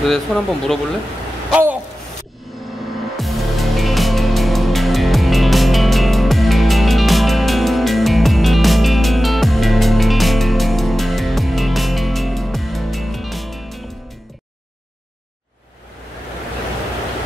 너내손 한번 물어볼래? 어!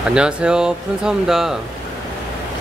안녕하세요 푼사입니다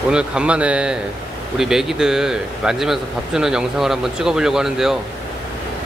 오늘 간만에 우리 메기들 만지면서 밥 주는 영상을 한번 찍어보려고 하는데요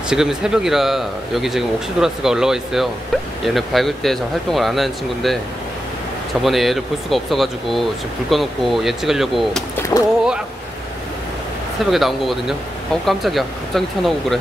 지금 새벽이라 여기 지금 옥시도라스가 올라와 있어요. 얘는 밝을 때 저 활동을 안 하는 친구인데 저번에 얘를 볼 수가 없어가지고 지금 불 꺼놓고 얘 찍으려고 오 새벽에 나온 거거든요. 어우 깜짝이야. 갑자기 튀어나오고 그래.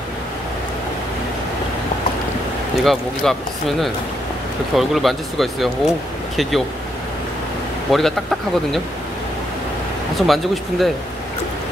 얘가 모기가 앞에 있으면은 그렇게 얼굴을 만질 수가 있어요. 오 개귀여워 머리가 딱딱하거든요. 아, 좀 만지고 싶은데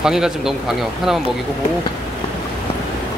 방해가 지금 너무 강해요. 하나만 먹이고. 오.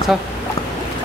자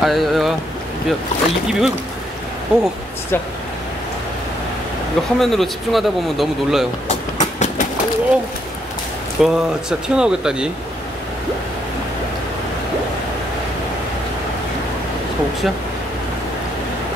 아야야 미안 야, 입, 입이 어이구. 오 진짜. 이거 화면으로 집중하다 보면 너무 놀라요. 오. 와 진짜 튀어나오겠다니. 자 옥시야?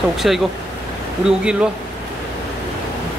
자 옥시야 이거. 우리 오기 일로 와.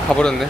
가버렸네.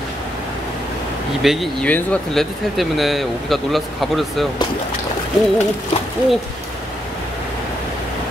이 맥이 이 왼수 같은 레드테일 때문에 오기가 놀라서 가버렸어요. 오오오. 오.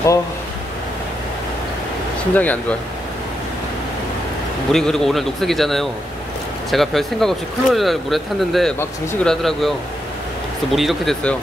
어 심장이 안 좋아요 물이 그리고 오늘 녹색이잖아요 제가 별 생각 없이 클로리를 물에 탔는데 막 증식을 하더라고요 그래서 물이 이렇게 됐어요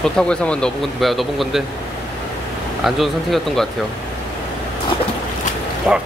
좋다고 해서만 넣어본 건 뭐야 넣어본 건데 안 좋은 선택이었던 것 같아요 아.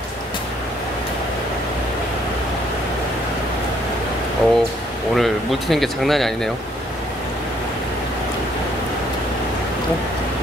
오, 오늘 물 튀는 게 장난이 아니네요. 어,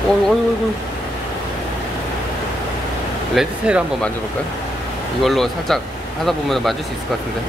어, 어, 어, 어. 레드테일 한번 만져볼까요? 이걸로 살짝 하다 보면 만질 수 있을 것 같은데.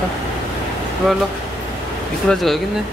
자, 일로 와, 일로 와. 미꾸라지가 여기 있네.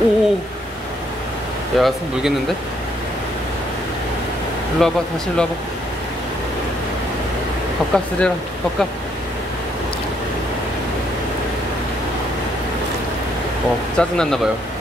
오, 오, 오. 야, 손 물겠는데? 일로 와봐, 다시 일로 와봐. 밥값 쓰래라, 밥값. 어, 짜증났나봐요.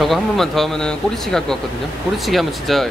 저거 한 번만 더 하면은 꼬리치기 할 것 같거든요. 꼬리치기 하면 진짜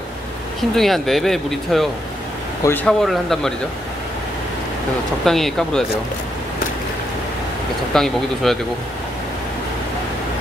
흰둥이 한 4배의 물이 튀어요. 거의 샤워를 한단 말이죠. 그래서 적당히 까불어야 돼요. 적당히 먹이도 줘야 되고.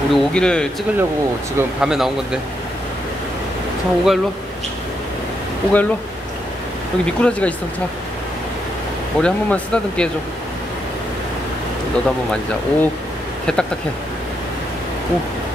우리 오기를 찍으려고 지금 밤에 나온 건데. 자, 오가 일로 와. 오가 일로 와. 여기 미꾸라지가 있어. 자. 머리 한 번만 쓰다듬게 해줘. 너도 한 번 만지자. 오. 개 딱딱해. 오.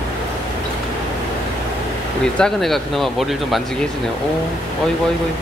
우리 작은 애가 그나마 머리를 좀 만지게 해주네요. 오, 어이구, 어이구, 어이구.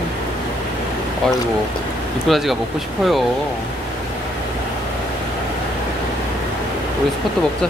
아이고, 미꾸라지가 먹고 싶어요. 우리 스포트 먹자.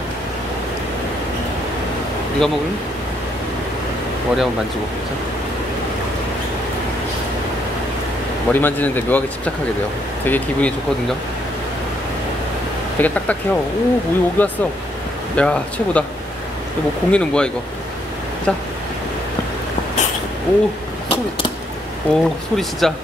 네가 먹을래? 머리 한번 만지고. 자. 머리 만지는데 묘하게 집착하게 돼요. 되게 기분이 좋거든요. 되게 딱딱해요. 오, 우리 오기 왔어. 야, 최고다. 뭐 공기는 뭐야 이거? 자. 오, 소리. 오, 소리 진짜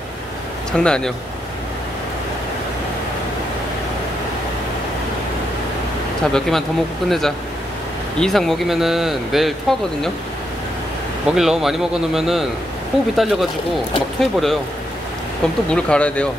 장난 아니야. 자, 몇 개만 더 먹고 끝내자. 이 이상 먹이면은 내일 토하거든요. 먹이를 너무 많이 먹어 놓으면은 호흡이 딸려가지고 막 토해버려요. 그럼 또 물을 갈아야 돼요.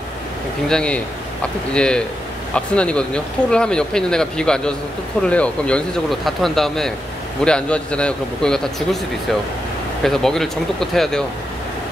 굉장히 앞에 이제 악순환이거든요. 토를 하면 옆에 있는 애가 비위가 안 좋아서 또 토를 해요. 그럼 연쇄적으로 다 토한 다음에 물이 안 좋아지잖아요. 그럼 물고기가 다 죽을 수도 있어요. 그래서 먹이를 정도껏 해야 돼요.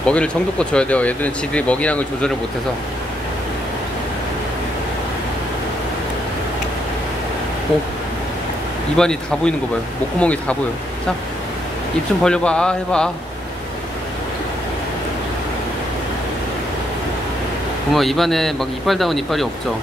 먹이를 정도껏 줘야 돼요. 얘들은 지들이 먹이량을 조절을 못해서. 오, 입안이 다 보이는 거 봐요. 목구멍이 다 보여. 자, 입 좀 벌려봐. 아, 해봐. 아. 보면 입안에 막 이빨 닿은 이빨이 없죠.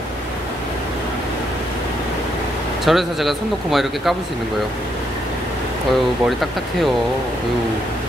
저래서 제가 손 놓고 막 이렇게 까불 수 있는 거예요. 어휴, 머리 딱딱해요. 어휴.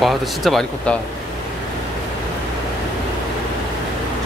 와, 너 진짜 많이 컸다.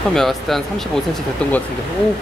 처음에 왔을 때 한 35cm 됐던 것 같은데. 오,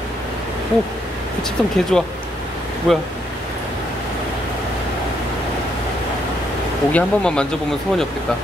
오, 그 집성 개 좋아. 뭐야. 고기 한 번만 만져보면 소원이 없겠다.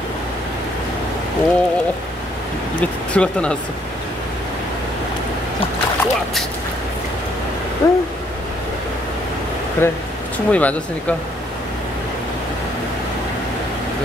오, 입에 들어갔다 나왔어. 자, 와. 응. 그래 충분히 만졌으니까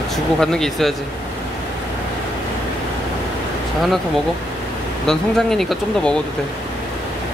주고 받는 게 있어야지 자 하나 더 먹어 넌 성장이니까 좀 더 먹어도 돼.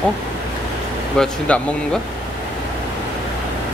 어? 뭐야, 주인데 안 먹는 거야?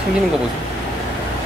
챙기는 거 보세요.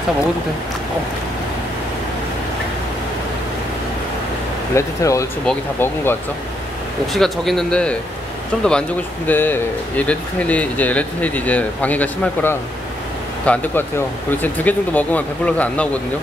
자, 먹어도 돼. 어. 레드테일 얼추 먹이 다 먹은 거 같죠? 옥시가 저기 있는데 좀 더 만지고 싶은데 이 레드테일이 이제 레드테일이 이제 방해가 심할 거라 더 안 될 것 같아요. 그리고 지금 두 개 정도 먹으면 배불러서 안 나오거든요.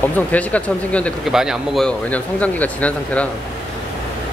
엄청 대식가처럼 생겼는데 그렇게 많이 안 먹어요. 왜냐면 성장기가 지난 상태라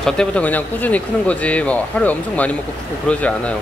저 때부터 그냥 꾸준히 크는 거지 뭐 하루에 엄청 많이 먹고 크고 그러지 않아요.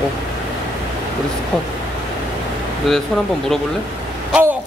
어, 우리 스컷. 내손 한번 물어볼래? 어!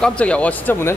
깜짝이야. 와 진짜 무네.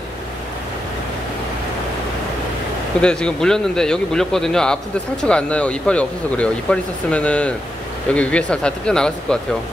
근데 지금 물렸는데 여기 물렸거든요. 아픈데 상처가 안 나요. 이빨이 없어서 그래요. 이빨 있었으면은 여기 위에 살 다 뜯겨 나갔을 것 같아요.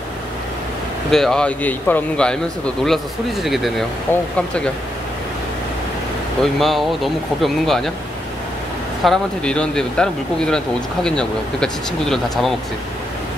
근데 아 이게 이빨 없는 거 알면서도 놀라서 소리 지르게 되네요. 어 깜짝이야. 너 임마 어, 너무 겁이 없는 거 아니야? 사람한테도 이러는데 다른 물고기들한테 오죽하겠냐고요. 그러니까 지 친구들은 다 잡아먹지.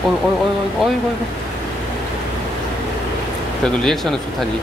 어이 어이 어이 어이 어이구 어이구. 그래도 리액션은 좋다니.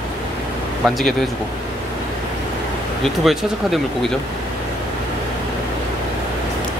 만지게도 해주고. 유튜버에 최적화된 물고기죠.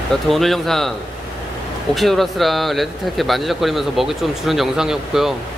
여튼 오늘 영상 옥시도라스랑 레드테이크 만지작거리면서 먹이 좀 주는 영상이었고요.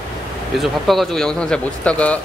요즘 바빠가지고 영상 잘 못 찍다가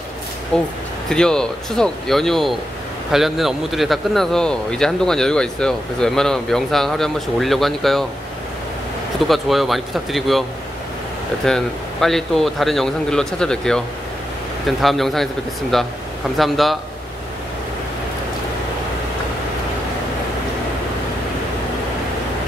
오 드디어 추석 연휴 관련된 업무들이 다 끝나서 이제 한동안 여유가 있어요. 그래서 웬만하면 영상 하루에 한 번씩 올리려고 하니까요. 구독과 좋아요 많이 부탁드리고요. 여튼 빨리 또 다른 영상들로 찾아뵐게요. 여튼 다음 영상에서 뵙겠습니다. 감사합니다.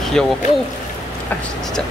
귀여워. 오! 아, 진짜.